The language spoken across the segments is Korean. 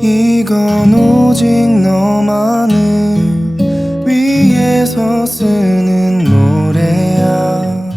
이건 오직 너만을 위해서 쓰는 노래야.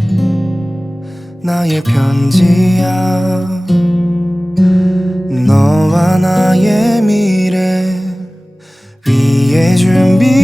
나의 편지야. 너와 나의 미래 위에 준비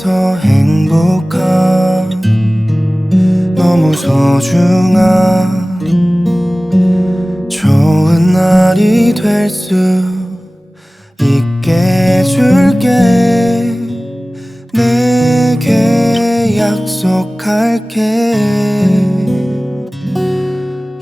인해서 행복한 너무 소중한 좋은 날이 될 수 있게 해줄게. 내게 약속할게.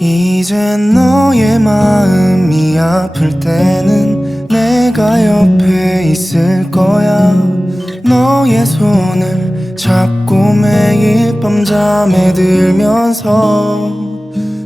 이젠 너의 마음이 아플 때는 내가 옆에 있을 거야. 너의 손을 잡고 매일 밤 잠에 들면서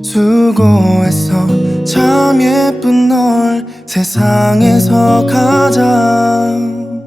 수고했어. 참 예쁜 널 세상에서 가장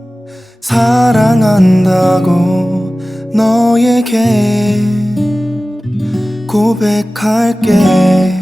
사랑한다고 너에게 고백할게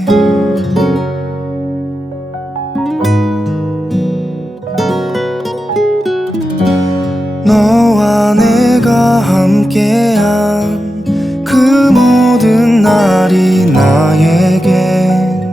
함께한 그 모든 날이 나에게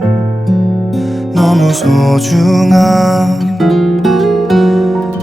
너무 소중한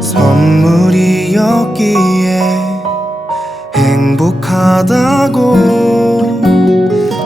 선물이었기에 행복하다고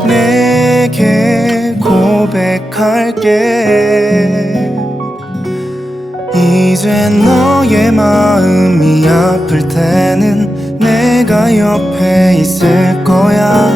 내게 고백할게. 이젠 너의 마음이 아플 때는 내가 옆에 있을 거야.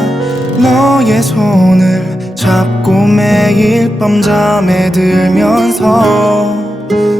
너의 손을 잡고 매일 밤 잠에 들면서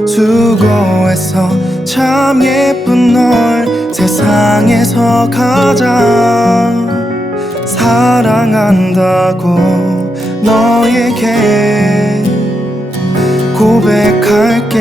수고했어 참 예쁜 널 세상에서 가장 사랑한다고 너에게 고백할게.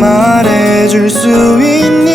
말해줄 수 있니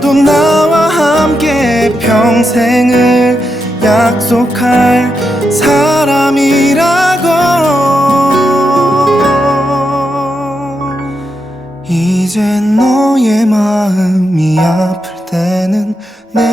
너도 나와 함께 평생을 약속할 사람이라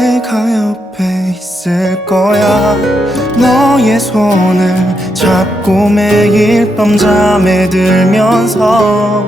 내가 옆에 있을 거야. 너의 손을 잡고 매일 밤 잠에 들면서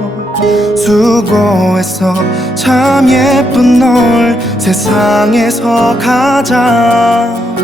수고했어 참 예쁜 널 세상에서 가장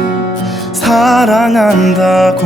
사랑한다고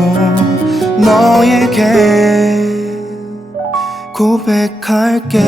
너에게 고백할게